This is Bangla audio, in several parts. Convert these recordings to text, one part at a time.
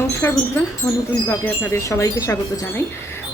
নমস্কার বন্ধুরা নতুন ব্লগে আপনাদের সবাইকে স্বাগত জানাই।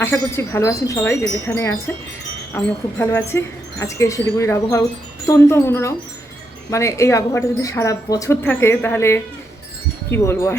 আশা করছি ভালো আছেন সবাই, যে যেখানে আছে আমিও খুব ভালো আছি। আজকে শিলিগুড়ির আবহাওয়া অত্যন্ত মনোরম। মানে এই আবহাওয়াটা যদি সারা বছর থাকে, তাহলে কি বলব আর?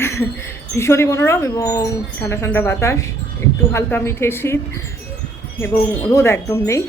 ভীষণই মনোরম এবং ঠান্ডা ঠান্ডা বাতাস, একটু হালকা মিঠে শীত এবং রোদ একদম নেই।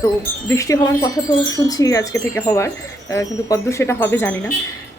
তো বৃষ্টি হওয়ার কথা তো শুনছি আজকে থেকে হওয়ার কিন্তু কদ্দূর সেটা হবে জানি না।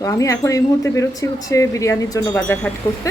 তো আমি এখন এই মুহূর্তে বেরোচ্ছি হচ্ছে বিরিয়ানির জন্য বাজারহাট করতে।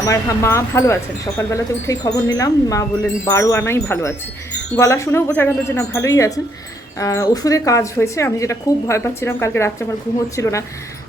আমার মা ভালো আছেন। সকালবেলাতে উঠেই খবর নিলাম। মা বললেন, বারো আনাই ভালো আছে। গলা শুনেও বোঝা গেল যে না, ভালোই আছেন। ওষুধে কাজ হয়েছে। আমি যেটা খুব ভয় পাচ্ছিলাম, কালকে রাত্রে আমার ঘুম হচ্ছিল না।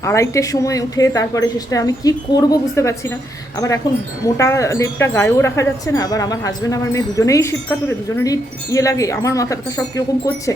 আড়াইটের সময় উঠে তারপরে শেষটা আমি কি করব বুঝতে পারছি না। আবার এখন মোটা লেপটা গায়েও রাখা যাচ্ছে না। আবার আমার হাজব্যান্ড আমার মেয়ে দুজনেই শীত কাতুরে দুজনেরই ইয়ে লাগে। আমার মাথাটা সব কীরকম করছে।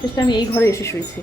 শেষটা আমি এই ঘরে এসে শুয়েছি।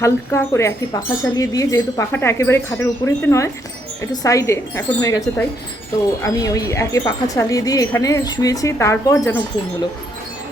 হালকা করে একটি পাখা চালিয়ে দিয়ে, যেহেতু পাখাটা একেবারে খাটের উপরেতে নয়, একটু সাইডে এখন হয়ে গেছে তাই। তো আমি ওই একে পাখা চালিয়ে দিয়ে এখানে শুয়েছি, তারপর যেন ঘুম হলো।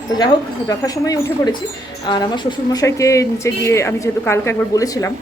তো যাই হোক, যথাসময়ে উঠে পড়েছি। আর আমার শ্বশুরমশাইকে নিচে গিয়ে আমি যেহেতু কালকে একবার বলেছিলাম,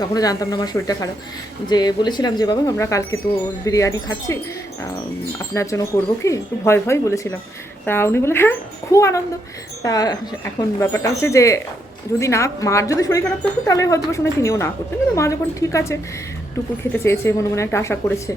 তখনও জানতাম না আমার শরীরটা খারাপ, যে বলেছিলাম যে, বাবা, আমরা কালকে তো বিরিয়ানি খাচ্ছি। আপনার জন্য করব কি? একটু ভয় ভয় বলেছিলাম। তা উনি বললেন হ্যাঁ খুব আনন্দ। তা এখন ব্যাপারটা হচ্ছে যে, যদি না, মার যদি শরীর খারাপ থাকতো, তাহলে হয়তো শুনে তিনিও না করতেন। কিন্তু মা যখন ঠিক আছে টুকুর খেতে চেয়েছে, মনে মনে একটা আশা করেছে,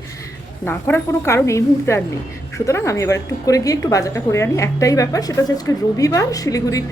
না করার কোনো কারণ এই মুহূর্তে আর নেই। সুতরাং আমি এবার একটু করে গিয়ে একটু বাজারটা করে আনি। একটাই ব্যাপার, সেটা হচ্ছে আজকে রবিবার শিলিগুড়ির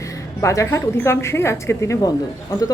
বাজারহাট অধিকাংশেই আজকের দিনে বন্ধ। অন্তত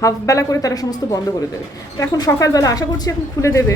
হাফ বেলা করে তারা সমস্ত বন্ধ করে দেবে। তো এখন সকালবেলা আশা করছি এখন খুলে দেবে।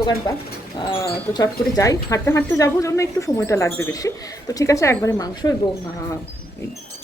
দোকানপাট তো চট করে যাই। হাঁটতে হাঁটতে যাব জন্য একটু সময়টা লাগবে বেশি। তো ঠিক আছে, একবারে মাংস এবং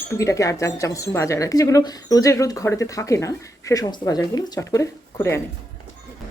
টুকিটাকে আর যা সমস্ত বাজার আর কি, যেগুলো রোজের রোজ ঘরেতে থাকে না, সে সমস্ত বাজারগুলো চট করে করে আনে।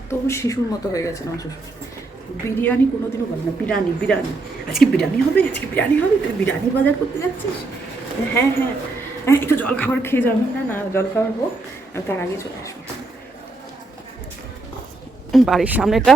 তো শিশুর মতো হয়ে গেছে শ্বশুর? বিরিয়ানি কোনোদিনও বলে না। বিরিয়ানি বিরিয়ানি। আজকে বিরিয়ানি হবে, আজকে বিরিয়ানি হবে, তুই বিরিয়ানির বাজার করতে যাচ্ছিস? হ্যাঁ হ্যাঁ। হ্যাঁ একটু জল খাবার খেয়ে যাবি। না না, জল খাবার হোক তার আগে চলে আসব। বাড়ির সামনেটা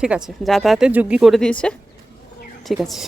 ঠিক আছে যাতায়াতের যুগ্গি করে দিয়েছে। ঠিক আছে।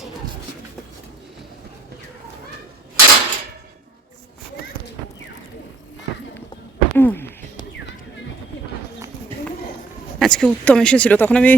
আজকে উত্তম এসেছিল, তখন আমি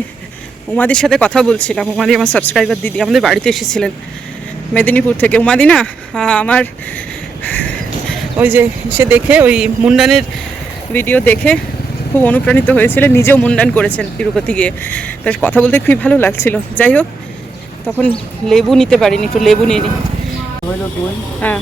উমাদির সাথে কথা বলছিলাম। উমাদি আমার সাবস্ক্রাইবার দিদি, আমাদের বাড়িতে এসেছিলেন মেদিনীপুর থেকে। উমাদি না আমার ওই যে, সে দেখে ওই মুন্ডানের ভিডিও দেখে খুব অনুপ্রাণিত হয়েছিলেন নিজেও মুন্ডান করেছেন তিরুপতি গিয়ে। তার কথা বলতে খুবই ভালো লাগছিল। যাই হোক তখন লেবু নিতে পারিনি একটু লেবু নিয়ে নিই হ্যাঁ।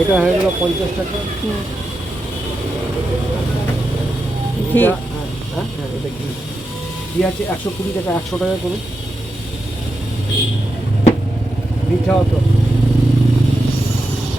এটা হয়ে গেলো পঞ্চাশ টাকা। ঘি। হ্যাঁ ঘি। আছে একশো কুড়ি টাকা একশো টাকা মিঠা হতো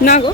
না গো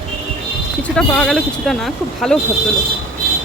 কিছুটা পাওয়া গেল কিছুটা না খুব ভালো ভদ্রলোক।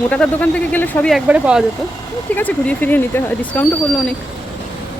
মোটাটার দোকান থেকে গেলে সবই একবারে পাওয়া যেত। ঠিক আছে, ঘুরিয়ে ফিরিয়ে নিতে হয় ডিসকাউন্টও করল অনেক।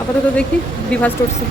আপাতত দেখি বিভাস টোটসে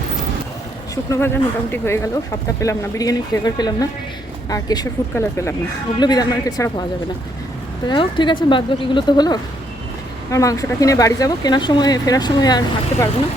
শুকনো ভাজা মোটামুটি হয়ে গেল সবটা পেলাম না, বিরিয়ানি ফ্লেভার পেলাম না, আর কেশর ফুড কালার পেলাম না। ওগুলো বিধান মার্কেট ছাড়া পাওয়া যাবে না। তো যাই হোক, ঠিক আছে বাদ বাকিগুলো তো হলো। আর মাংসটা কিনে বাড়ি যাব, কেনার সময়, ফেরার সময় আর হাঁটতে পারব না।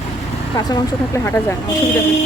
কাঁচা মাংস থাকলে হাঁটা যায় না অসুবিধা নেই।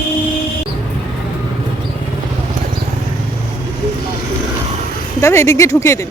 দাদা, এদিক দিয়ে ঢুকিয়ে দিন।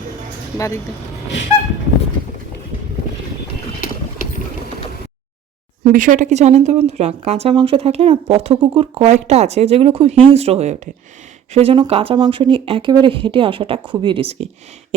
বাদিক দিয়ে বিষয়টা কি জানেন তো বন্ধুরা? কাঁচা মাংস থাকলে না পথ কুকুর কয়েকটা আছে যেগুলো খুব হিংস্র হয়ে ওঠে। সেই জন্য কাঁচা মাংস নিয়ে একেবারে হেঁটে আসাটা খুবই রিস্কি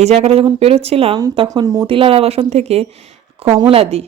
এই জায়গাটা যখন পেরোচ্ছিলাম, তখন মতিলাল আবাসন থেকে কমলাদি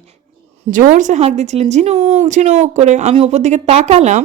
জোরসে হাঁক দিচ্ছিলেন, ঝিনুক ঝিনুক করে। আমি ওপর দিকে তাকালাম,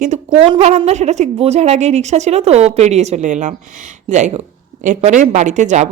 কিন্তু কোন বারান্দা সেটা ঠিক বোঝার আগে রিক্সা ছিল তো পেরিয়ে চলে এলাম। যাই হোক, এরপরে বাড়িতে যাব।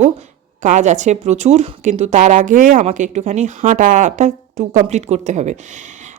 কাজ আছে প্রচুর, কিন্তু তার আগে আমাকে একটুখানি হাঁটাটা একটু কমপ্লিট করতে হবে।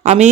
আমি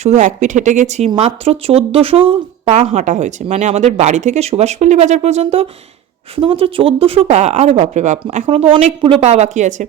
শুধু এক পিঠ হেঁটে গেছি, মাত্র চোদ্দোশো পা হাঁটা হয়েছে। মানে আমাদের বাড়ি থেকে সুভাষপল্লী বাজার পর্যন্ত শুধুমাত্র চোদ্দোশো পা? আরে বাপরে বাপ এখনও তো অনেকগুলো পা বাকি আছে।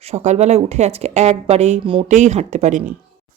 সকালবেলায় উঠে আজকে একবারেই মোটেই হাঁটতে পারিনি।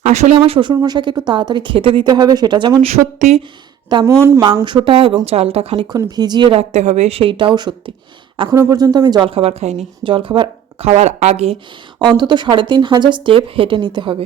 আসলে আমার শ্বশুরমশাইকে একটু তাড়াতাড়ি খেতে দিতে হবে, সেটা যেমন সত্যি, তেমন মাংসটা এবং চালটা খানিকক্ষণ ভিজিয়ে রাখতে হবে, সেইটাও সত্যি। এখনও পর্যন্ত আমি জলখাবার খাইনি। জলখাবার খাওয়ার আগে অন্তত সাড়ে তিন হাজার স্টেপ হেঁটে নিতে হবে।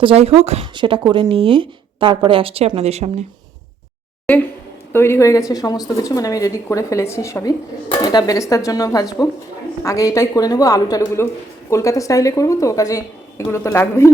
তো যাই হোক, সেটা করে নিয়ে তারপরে আসছি আপনাদের সামনে। তৈরি হয়ে গেছে সমস্ত কিছু মানে আমি রেডি করে ফেলেছি সবই। এটা বেরেস্তার জন্য ভাজবো। আগে এটাই করে নেব আলু টালুগুলো কলকাতা স্টাইলে করব তো, কাজে এগুলো তো লাগবেই।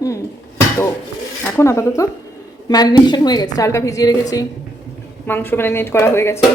হুম, তো এখন আপাতত ম্যারিনেশন হয়ে গেছে। চালটা ভিজিয়ে রেখেছি, মাংস ম্যারিনেট করা হয়ে গেছে।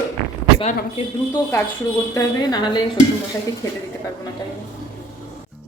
এবার আমাকে দ্রুত কাজ শুরু করতে হবে নাহলে শ্বশুর মশাইকে খেতে দিতে পারব না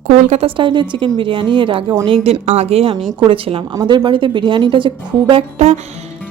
কলকাতা স্টাইলের চিকেন বিরিয়ানি এর আগে অনেক দিন আগে আমি করেছিলাম। আমাদের বাড়িতে বিরিয়ানিটা যে খুব একটা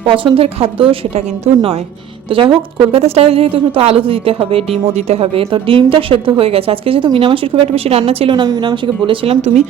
পছন্দের খাদ্য সেটা কিন্তু নয়। তো যাই হোক, কলকাতা স্টাইল যেহেতু তো আলু দিতে হবে, ডিমও দিতে হবে, তো ডিমটা সেদ্ধ হয়ে গেছে। আজকে যেহেতু মিনামাসির খুব একটা বেশি রান্না ছিল না, আমি মিনামাসিকে বলেছিলাম, তুমি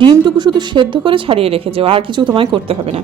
ডিমটুকু শুধু সেদ্ধ করে ছাড়িয়ে রেখে যাও, আর কিছু তোমায় করতে হবে না।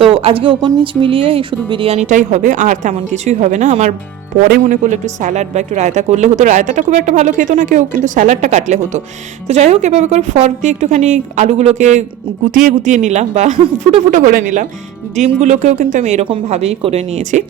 তো আজকে ওপর নিচ মিলিয়ে এই শুধু বিরিয়ানিটাই হবে, আর তেমন কিছুই হবে না। আমার পরে মনে করল একটু স্যালাড বা একটু রায়তা করলে হতো। রায়তাটা খুব একটা ভালো খেতো না, কেউ কিন্তু স্যালাডটা কাটলে হতো। তো যাই হোক, এভাবে করে ফর্ক দিয়ে একটুখানি আলুগুলোকে গুতিয়ে গুতিয়ে নিলাম বা ফুটো ফুটো করে নিলাম। ডিমগুলোকেও কিন্তু আমি এরকমভাবেই করে নিয়েছি।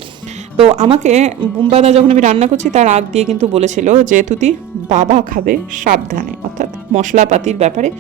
তো আমাকে বুম্বাদা যখন আমি রান্না করছি, তার আগ দিয়ে কিন্তু বলেছিল যে, তুতি বাবা খাবে সাবধানে। অর্থাৎ মশলাপাতির ব্যাপারে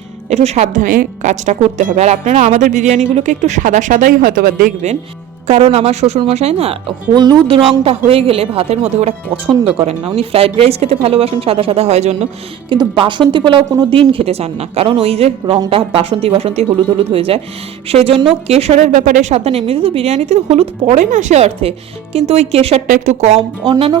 একটু সাবধানে কাজটা করতে হবে। আর আপনারা আমাদের বিরিয়ানিগুলোকে একটু সাদা সাদাই হয়তো বা দেখবেন। কারণ আমার শ্বশুরমশাই না হলুদ রঙটা হয়ে গেলে ভাতের মধ্যে ওরা পছন্দ করেন না। উনি ফ্রাইড রাইস খেতে ভালোবাসেন, সাদা সাদা হয় জন্য। কিন্তু বাসন্তী পোলাও কোনো দিন খেতে চান না। কারণ ওই যে রঙটা বাসন্তী বাসন্তী হলুদ হলুদ হয়ে যায়। সেই জন্য কেশরের ব্যাপারে সাবধান। এমনিতে তো বিরিয়ানিতে তো হলুদ পড়ে না সে অর্থে। কিন্তু ওই কেশরটা একটু কম। অন্যান্য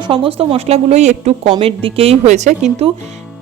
সমস্ত মশলাগুলোই একটু কমের দিকেই হয়েছে। কিন্তু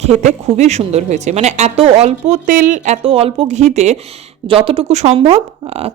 খেতে খুবই সুন্দর হয়েছে। মানে এত অল্প তেল, এত অল্প ঘিতে যতটুকু সম্ভব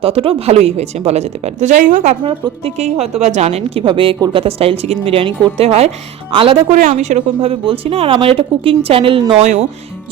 ততটুকু ভালোই হয়েছে বলা যেতে পারে। তো যাই হোক, আপনারা প্রত্যেকেই হয়তো বা জানেন কীভাবে কলকাতা স্টাইল চিকেন বিরিয়ানি করতে হয়। আলাদা করে আমি সেরকমভাবে বলছি না, আর আমার এটা কুকিং চ্যানেল নয়ও।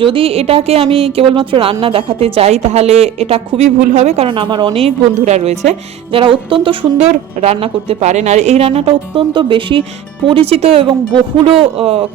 যদি এটাকে আমি কেবলমাত্র রান্না দেখাতে যাই, তাহলে এটা খুবই ভুল হবে, কারণ আমার অনেক বন্ধুরা রয়েছে যারা অত্যন্ত সুন্দর রান্না করতে পারেন। আর এই রান্নাটা অত্যন্ত বেশি পরিচিত এবং বহুল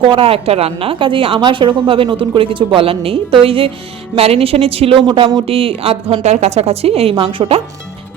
করা একটা রান্না। কাজেই আমার সেরকমভাবে নতুন করে কিছু বলার নেই। তো এই যে ম্যারিনেশনে ছিল মোটামুটি আধ ঘণ্টার কাছাকাছি এই মাংসটা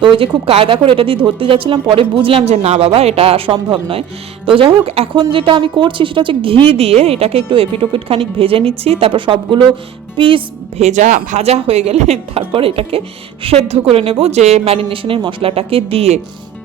তো ওই যে খুব কায়দা করে এটা দিয়ে ধরতে যাচ্ছিলাম, পরে বুঝলাম যে না বাবা, এটা সম্ভব নয়। তো যাই হোক, এখন যেটা আমি করছি সেটা হচ্ছে ঘি দিয়ে এটাকে একটু এপিটোপিট খানিক ভেজে নিচ্ছি, তারপর সবগুলো পিস ভেজা, ভাজা হয়ে গেলে তারপর এটাকে সেদ্ধ করে নেব যে ম্যারিনেশনের মশলাটাকে দিয়ে।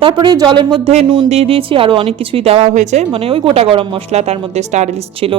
তারপরে জলের মধ্যে নুন দিয়ে দিয়েছি, আরও অনেক কিছুই দেওয়া হয়েছে। মানে ওই গোটা গরম মশলা, তার মধ্যে স্টার ছিল,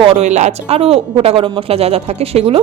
বড় এলাচ, আরও গোটা গরম মশলা যা যা থাকে সেগুলো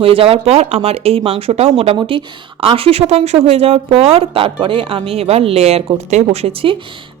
হয়ে যাওয়ার পর আমার এই মাংসটাও মোটামুটি আশি শতাংশ হয়ে যাওয়ার পর তারপরে আমি এবার লেয়ার করতে বসেছি।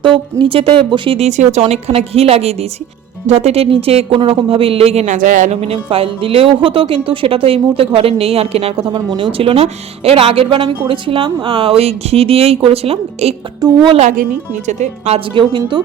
তো নিচেতে বসিয়ে দিয়েছি হচ্ছে অনেকখানা ঘি লাগিয়ে দিয়েছি। যাতে এটা নিচে কোনো রকমভাবে লেগে না যায়। অ্যালুমিনিয়াম ফাইল দিলেও হতো কিন্তু সেটা তো এই মুহূর্তে ঘরে নেই আর কেনার কথা আমার মনেও ছিল না। এর আগের বার আমি করেছিলাম ওই ঘি দিয়েই করেছিলাম। একটুও লাগেনি নিচেতে। আজকেও কিন্তু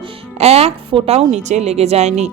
এক ফোঁটাও নিচে লেগে যায়নি।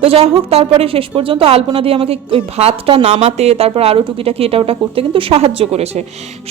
তো যাই হোক, তারপরে শেষ পর্যন্ত আলপনা দিয়ে আমাকে ওই ভাতটা নামাতে, তারপর আরও টুকিটাকি এটা ওটা করতে কিন্তু সাহায্য করেছে।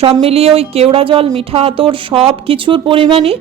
সব মিলিয়ে ওই কেওড়া জল, মিঠা আতর সব কিছুর পরিমাণই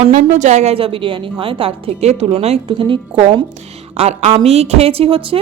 অন্যান্য জায়গায় যা বিরিয়ানি হয় তার থেকে তুলনায় একটুখানি কম। আর আমি খেয়েছি হচ্ছে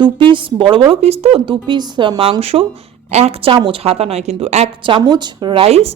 দু পিস, বড় বড় পিস তো, দু পিস মাংস, এক চামচ, হাতা নয় কিন্তু, এক চামচ রাইস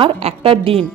আর একটা ডিম।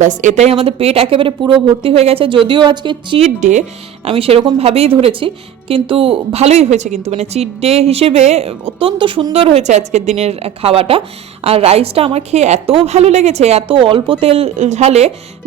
ব্যাস, এটাই আমাদের পেট একেবারে পুরো ভর্তি হয়ে গেছে। যদিও আজকে চিট ডে আমি সেরকমভাবেই ধরেছি, কিন্তু ভালোই হয়েছে কিন্তু। মানে চিট ডে হিসেবে অত্যন্ত সুন্দর হয়েছে আজকের দিনের খাওয়াটা। আর রাইসটা আমার খেয়ে এত ভালো লেগেছে, এত অল্প তেল ঝালে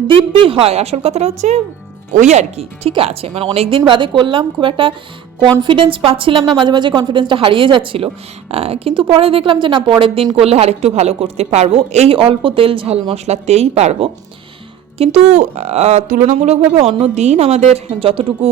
দিব্যি হয়। আসল কথাটা হচ্ছে, ওই আর কি, ঠিক আছে। মানে অনেক দিন বাদে করলাম, খুব একটা কনফিডেন্স পাচ্ছিলাম না, মাঝে মাঝে কনফিডেন্সটা হারিয়ে যাচ্ছিল। কিন্তু পরে দেখলাম যে না, পরের দিন করলে আরেকটু ভালো করতে পারব। এই অল্প তেল ঝাল মশলাতেই পারব। কিন্তু তুলনামূলকভাবে অন্য দিন আমাদের যতটুকু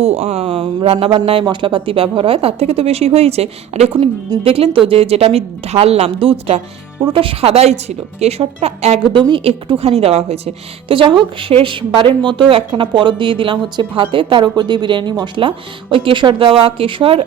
রান্নাবান্নায় মশলাপাতি ব্যবহার হয়, তার থেকে তো বেশি হয়েছে। আর এক্ষুনি দেখলেন তো যে, যেটা আমি ঢাললাম দুধটা পুরোটা সাদাই ছিল। কেশরটা একদমই একটুখানি দেওয়া হয়েছে। তো যাই হোক, শেষবারের মতো একখানা পরত দিয়ে দিলাম হচ্ছে ভাতে। তার উপর দিয়ে বিরিয়ানি মশলা, ওই কেশর দেওয়া কেশর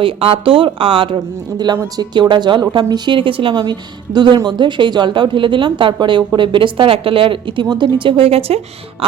ওই আতর আর দিলাম হচ্ছে কেওড়া জল। ওটা মিশিয়ে রেখেছিলাম আমি দুধের মধ্যে, সেই জলটাও ঢেলে দিলাম। তারপরে উপরে বেরেস্তার একটা লেয়ার ইতিমধ্যে নিচে হয়ে গেছে।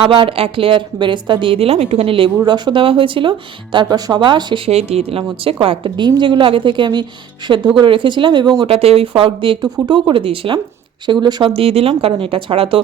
আবার এক লেয়ার বেরেস্তা দিয়ে দিলাম। একটুখানি লেবুর রসও দেওয়া হয়েছিল। তারপর সবার শেষে দিয়ে দিলাম হচ্ছে কয়েকটা ডিম, যেগুলো আগে থেকে আমি সেদ্ধ করে রেখেছিলাম এবং ওটাতে ওই ফর্ক দিয়ে একটু ফুটোও করে দিয়েছিলাম। সেগুলো সব দিয়ে দিলাম, কারণ এটা ছাড়া তো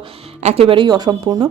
একেবারেই অসম্পূর্ণ।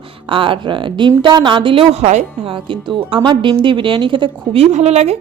আর ডিমটা না দিলেও হয় কিন্তু আমার ডিম দিয়ে বিরিয়ানি খেতে খুবই ভালো লাগে।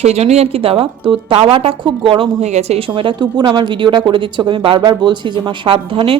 সেই জন্যই আর কি দেওয়া। তো তাওয়াটা খুব গরম হয়ে গেছে। এই সময়টা তুপুর আমার ভিডিওটা করে দিচ্ছে আমি বারবার বলছি যে, মা, সাবধানে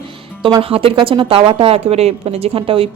তোমার হাতের কাছে না তাওয়াটা একেবারে মানে যেখানটা ওই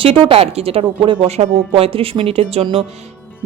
চেটোটা আর কি, যেটার উপরে বসাবো পঁয়ত্রিশ মিনিটের জন্য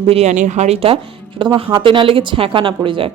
বিরিয়ানির হাঁড়িটা, সেটা তোমার হাতে না লেগে ছ্যাঁকা না পড়ে যায়।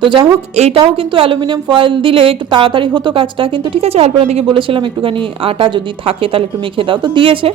তো যাই হোক, এইটাও কিন্তু অ্যালুমিনিয়াম ফয়েল দিলে একটু তাড়াতাড়ি হতো কাজটা। কিন্তু ঠিক আছে আলপনা দিকে বলেছিলাম একটুখানি আটা যদি থাকে তাহলে একটু মেখে দাও। তো দিয়েছে।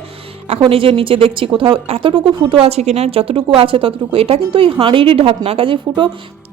এখন এই যে নিচে দেখছি কোথাও এতটুকু ফুটো আছে কিনা, যতটুকু আছে ততটুকু। এটা কিন্তু এই হাঁড়িরই ঢাকনা, কাজে ফুটো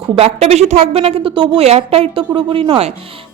খুব একটা বেশি থাকবে না, কিন্তু তবু এয়ারটাইট তো পুরোপুরি নয়।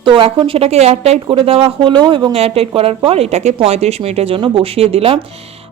তো এখন সেটাকে এয়ারটাইট করে দেওয়া হলো এবং এয়ারটাইট করার পর এটাকে পঁয়ত্রিশ মিনিটের জন্য বসিয়ে দিলাম।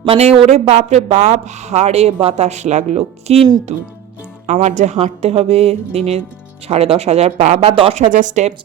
মানে ওরে বাপরে বাপ, হাড়ে বাতাস লাগল। কিন্তু আমার যে হাঁটতে হবে দিনে সাড়ে দশ হাজার পা বা দশ হাজার স্টেপস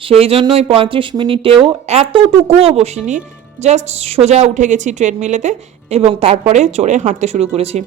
সেই জন্য ওই পঁয়ত্রিশ মিনিটেও এতটুকুও বসিনি। জাস্ট সোজা উঠে গেছি ট্রেডমিলেতে এবং তারপরে চড়ে হাঁটতে শুরু করেছি।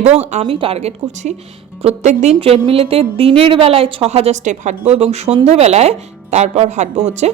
এবং আমি টার্গেট করছি প্রত্যেক দিন ট্রেডমিলেতে দিনের বেলায় ছ হাজার স্টেপ হাঁটবো এবং সন্ধেবেলায় তারপর হাঁটবো হচ্ছে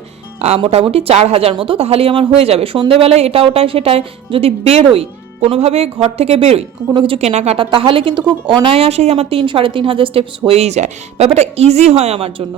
মোটামুটি চার হাজার মতো। তাহলেই আমার হয়ে যাবে। সন্ধেবেলায় এটা ওটায় সেটায় যদি বেরোই কোনোভাবে ঘর থেকে বেরোই, কোনো কিছু কেনাকাটা, তাহলে কিন্তু খুব অনায়াসেই আমার তিন, সাড়ে তিন হাজার স্টেপস হয়েই যায়। ব্যাপারটা ইজি হয় আমার জন্য।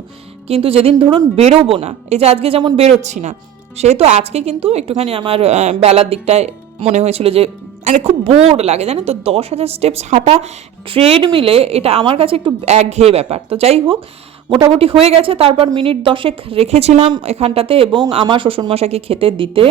কিন্তু যেদিন ধরুন বেরোবো না, এই যে আজকে যেমন বেরোচ্ছি না সেহেতু আজকে কিন্তু একটুখানি আমার বেলার দিকটায় মনে হয়েছিল যে মানে খুব বোর লাগে, জানেন তো? দশ হাজার স্টেপস হাঁটা ট্রেড মিলে এটা আমার কাছে একটু একঘেয়ে ব্যাপার। তো যাই হোক, মোটামুটি হয়ে গেছে, তারপর মিনিট দশেক রেখেছিলাম এখানটাতে এবং আমার শ্বশুরমশাকে খেতে দিতে।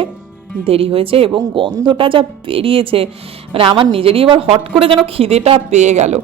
দেরি হয়েছে এবং গন্ধটা যা বেরিয়েছে মানে আমার নিজেরই এবার হট করে যেন খিদেটা পেয়ে গেল।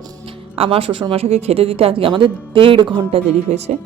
আমার শ্বশুরমশাইকে খেতে দিতে আজকে আমাদের দেড় ঘণ্টা দেরি হয়েছে।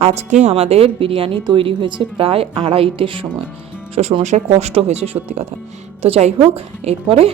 আজকে আমাদের বিরিয়ানি তৈরি হয়েছে প্রায় আড়াইটের সময়। শ্বশুরমশাই কষ্ট হয়েছে, সত্যি কথা। তো যাই হোক, এরপরে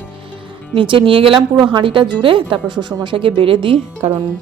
নিচে নিয়ে গেলাম পুরো হাঁড়িটা জুড়ে, তারপর শ্বশুরমশাইকে বেড়ে দিই, কারণ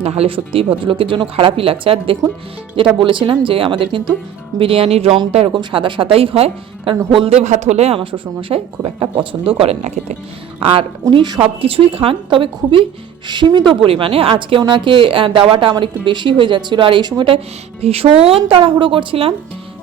নাহলে সত্যিই ভদ্রলোকের জন্য খারাপই লাগছে। আর দেখুন, যেটা বলেছিলাম যে আমাদের কিন্তু বিরিয়ানির রঙটা এরকম সাদা সাদাই হয়, কারণ হলদে ভাত হলে আমার শ্বশুরমশাই খুব একটা পছন্দ করেন না খেতে। আর উনি সব কিছুই খান, তবে খুবই সীমিত পরিমাণে। আজকে ওনাকে দেওয়াটা আমার একটু বেশি হয়ে যাচ্ছিল। আর এই সময়টায় ভীষণ তাড়াহুড়ো করছিলাম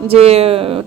যে,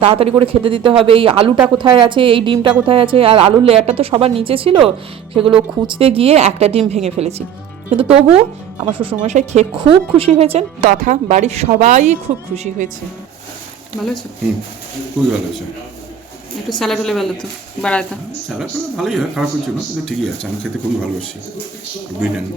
তাড়াতাড়ি করে খেতে দিতে হবে। এই আলুটা কোথায় আছে? এই ডিমটা কোথায় আছে? আর আলুর লেয়ারটা তো সবার নিচে ছিল। সেগুলো খুঁজতে গিয়ে একটা ডিম ভেঙে ফেলেছি। কিন্তু তবুও আমার শ্বশুরমশাই খেয়ে খুব খুশি হয়েছেন। তথা বাড়ির সবাই খুব খুশি হয়েছে। ভালো আছে? হুম খুবই ভালো হয়েছে একটু স্যালাড হলে ভালো তো। বাড়াতা স্যালাডটা ভালোই হয় খারাপ হচ্ছে না কিন্তু ঠিকই আছে আমি খেতে খুবই ভালোবাসি। বিরিয়ানি।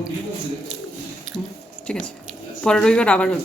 ঠিক আছে। পরের রবিবার আবার হবে।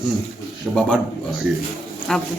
বাবার ইয়ে,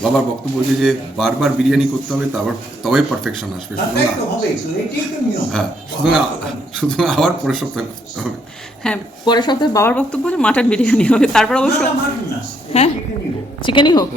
বাবার বক্তব্য হচ্ছে যে বারবার বিরিয়ানি করতে হবে তারপর তবেই পারফেকশন আসবে। হ্যাঁ শুধু না আবার পরের সপ্তাহে করতে হবে। হ্যাঁ পরের সপ্তাহে বাবার বক্তব্য হলে মাটন বিরিয়ানি হবে তারপর অবশ্য হ্যাঁ? চিকেনই হোক।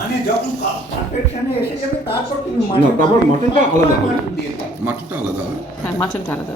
মানে যখন পারফেকশনে এসে যাবে তারপর তুমি না, তারপর মাটনটা আলাদা হবে। মাটনটা আলাদা হবে? হ্যাঁ মাটনটা আলাদা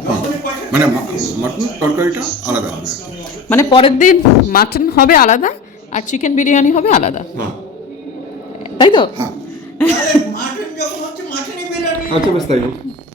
মানে মাটন তরকারিটা আলাদা হবে। মানে পরের দিন মাটন হবে আলাদা আর চিকেন বিরিয়ানি হবে আলাদা। হ্যাঁ তাই তো? তাহলে মাটন যখন হচ্ছে মাটনই বিরিয়ানি। আচ্ছা বেশ তাই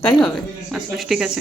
তাই হবে? আচ্ছা বেশ ঠিক আছে।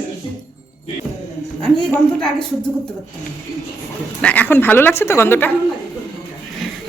আমি এই গন্ধটা আগে সহ্য করতে পারতাম না। এখন ভালো লাগছে তো গন্ধটা?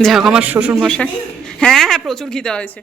যাই হোক আমার শ্বশুরমশাই। হ্যাঁ হ্যাঁ প্রচুর ঘি দেওয়া হয়েছে।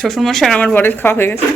শ্বশুরমশাই আর আমার বরের খাওয়া হয়ে গেছে।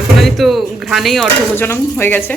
আপনারই তো ঘ্রাণেই অর্ধভোজনম হয়ে গেছে।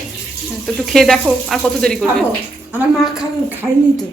তো একটু খেয়ে দেখো আর কত দেরি করবে? আমার মা খাবে খাইনি তো।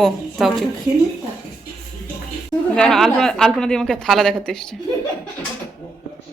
ও তাও ঠিক। খেয়ে। হ্যাঁ আলপনা আলপনা দিয়ে আমাকে থালা দেখাতে এসছে।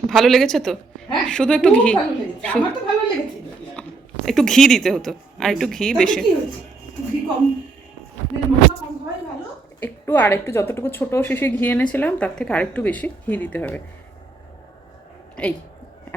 ভালো লেগেছে তো? শুধু একটু ঘি। একটু ঘি দিতে হতো আর একটু ঘি বেশি। একটু হয় আর একটু যতটুকু ছোট শিশি ঘি এনেছিলাম তার থেকে আরেকটু বেশি ঘি দিতে হবে। এই।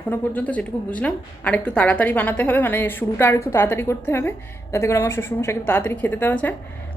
এখনও পর্যন্ত যেটুকু বুঝলাম, আর একটু তাড়াতাড়ি বানাতে হবে মানে শুরুটা আর একটু তাড়াতাড়ি করতে হবে, যাতে করে আমার শ্বশুরমশাইকে তাড়াতাড়ি খেতে দেওয়া যায়।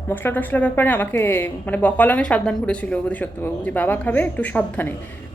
মশলা টশলার ব্যাপারে আমাকে মানে বকলমে সাবধান করেছিল সত্যবাবু যে বাবা খাবে একটু সাবধানে,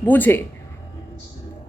বুঝে।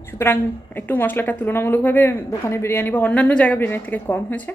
সুতরাং একটু মশলাটা তুলনামূলকভাবে দোকানে বিরিয়ানি বা অন্যান্য জায়গায় বিরিয়ানির থেকে কম হয়েছে,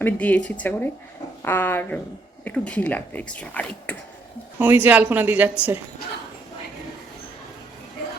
আমি দিয়েছি ইচ্ছা করে, আর একটু ঘি লাগবে এক্সট্রা আর একটু ওই যে আলপনা দিয়ে যাচ্ছে।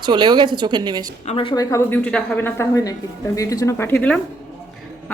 চলেও গেছে চোখের নিমেষ। আমরা সবাই খাব, বিউটিটা খাবে না, তা হয় নাকি? তার বিউটির জন্য পাঠিয়ে দিলাম।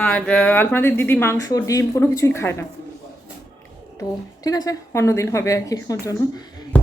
আর আলপনাদের দিদি মাংস, ডিম কোনো কিছুই খায় না। তো ঠিক আছে, অন্যদিন হবে আর কি ওর জন্য।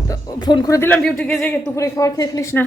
তো ফোন করে দিলাম বিউটিকে যে দুপুরে খাবার খেয়ে ফেলিস না।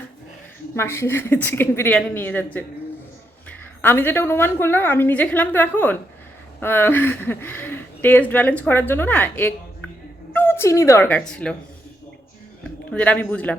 মাসি চিকেন বিরিয়ানি নিয়ে যাচ্ছে। আমি যেটা অনুমান করলাম, আমি নিজে খেলাম তো এখন। টেস্ট ব্যালেন্স করার জন্য না একটু চিনি দরকার ছিল। যেটা আমি বুঝলাম।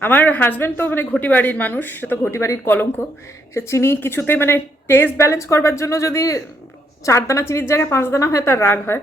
আমার হাজব্যান্ড তো মানে ঘটি বাড়ির মানুষ, সে তো ঘটি বাড়ির কলঙ্ক। সে চিনি কিছুতে মানে টেস্ট ব্যালেন্স করবার জন্য যদি চার দানা চিনির জায়গায় পাঁচ দানা হয়, তার রাগ হয়।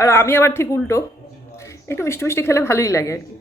আর আমি আবার ঠিক উল্টো। একটু মিষ্টি মিষ্টি খেলে ভালোই লাগে। আর কি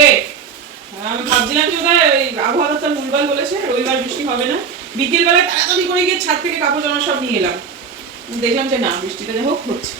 হচ্ছে। আমি, ভাবছিলাম কি ওদের ওই আবহাওয়া দপ্তর ভুলভাল বলেছে রবিবার বৃষ্টি হবে না। বিকেল বেলায় তাড়াতাড়ি করে গিয়ে ছাদ থেকে কাপড় জামা সব নিয়ে এলাম। দেখলাম যে না, বৃষ্টিটা যাই হোক, হচ্ছে।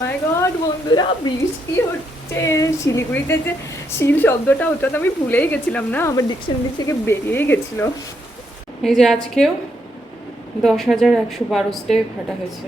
মাই গড বন্ধুরা, বৃষ্টি হচ্ছে। শিলিগুড়িতে যে শিল শব্দটা ওটা তো আমি ভুলেই গেছিলাম না, আমার ডিকশনারি থেকে বেরিয়েই গেছিল। এই যে আজকেও দশ হাজার একশো বারো স্টেপ হাঁটা হয়েছে।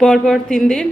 পরপর তিন দিন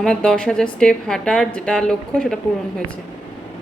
আমার দশ হাজার স্টেপ হাঁটার যেটা লক্ষ্য, সেটা পূরণ হয়েছে।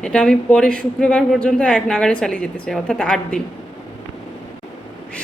এটা আমি পরের শুক্রবার পর্যন্ত এক নাগারে চালিয়ে যেতে চাই, অর্থাৎ আট দিন।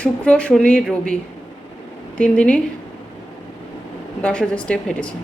শুক্র, শনি, রবি, তিন দিনই দশ হাজার স্টেপ হেঁটেছি।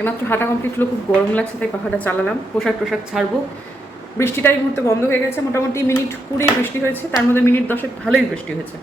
এইমাত্র হাঁটা কমপ্লিট হলো, খুব গরম লাগছে, তাই পাখাটা চালালাম। পোশাক টোশাক ছাড়বো। বৃষ্টিটা এই মুহূর্তে বন্ধ হয়ে গেছে, মোটামুটি মিনিট কুড়ি বৃষ্টি হয়েছে, তার মধ্যে মিনিট দশেক ভালোই বৃষ্টি হয়েছে।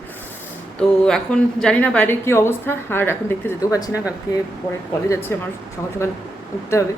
তো এখন জানি না বাইরে কী অবস্থা, আর এখন দেখতে যেতেও পারছি না, কালকে পরে কলেজ যাচ্ছে আমার সকাল সকাল উঠতে হবে।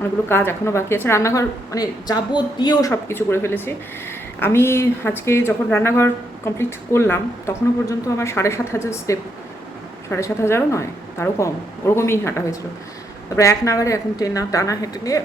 অনেকগুলো কাজ এখনও বাকি আছে, রান্নাঘর মানে যাবতীয় সব কিছু করে ফেলেছি। আমি আজকে যখন রান্নাঘর কমপ্লিট করলাম, তখনও পর্যন্ত আমার সাড়ে সাত হাজার স্টেপ সাড়ে সাত হাজারও নয়, তারও কম, ওরকমই হাঁটা হয়েছিল। তারপরে এক নাগারে এখন টেনা, টানা হেঁটে নিয়ে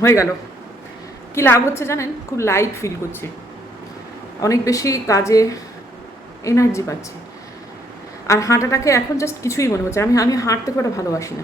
হয়ে গেল। কী লাভ হচ্ছে জানেন? খুব লাইট ফিল করছি। অনেক বেশি কাজে এনার্জি পাচ্ছি। আর হাঁটাটাকে এখন জাস্ট কিছুই মনে হচ্ছে আমি আমি হাঁটতে খুব একটা ভালোবাসি না।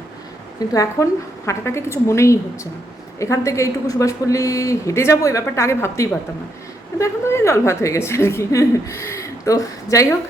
কিন্তু এখন হাঁটাটাকে কিছু মনেই হচ্ছে না। এখান থেকে এইটুকু সুভাষ সুভাষপল্লী হেঁটে যাব, এই ব্যাপারটা আগে ভাবতেই পারতাম না। কিন্তু এখন তো জল ভাত হয়ে গেছে আর কি। তো যাই হোক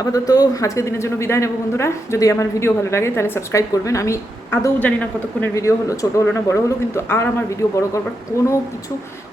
আপাতত আজকের দিনের জন্য বিদায় নেব বন্ধুরা। যদি আমার ভিডিও ভালো লাগে, তাহলে সাবস্ক্রাইব করবেন। আমি আদৌ জানি না কতক্ষণের ভিডিও হলো, ছোটো হলো না বড় হলো, কিন্তু আর আমার ভিডিও বড় করবার কোনো কিছু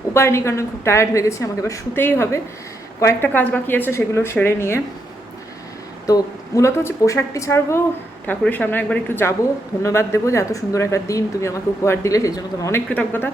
উপায় নেই, কারণ খুব টায়ার্ড হয়ে গেছি। আমাকে এবার শুতেই হবে। কয়েকটা কাজ বাকি আছে সেগুলো সেরে নিয়ে। তো মূলত হচ্ছে পোশাকটি ছাড়বো, ঠাকুরের সামনে একবার একটু যাব, ধন্যবাদ দেবো যে এত সুন্দর একটা দিন তুমি আমাকে উপহার দিলে, সেই জন্য তোমার অনেক কৃতজ্ঞতা।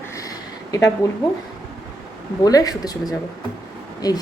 এটা বলব, বলে শুতে চলে যাব। এই।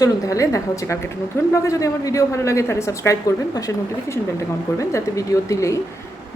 চলুন তাহলে, দেখা হচ্ছে কালকে একটা নতুন ব্লগে যদি আমার ভিডিও ভালো লাগে, তাহলে সাবস্ক্রাইব করবেন, পাশে নোটিফিকেশন বেলটা অন করবেন, যাতে ভিডিও দিলেই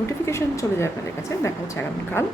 নোটিফিকেশন চলে যায় আপনাদের কাছে। দেখা হচ্ছে আগামীকাল।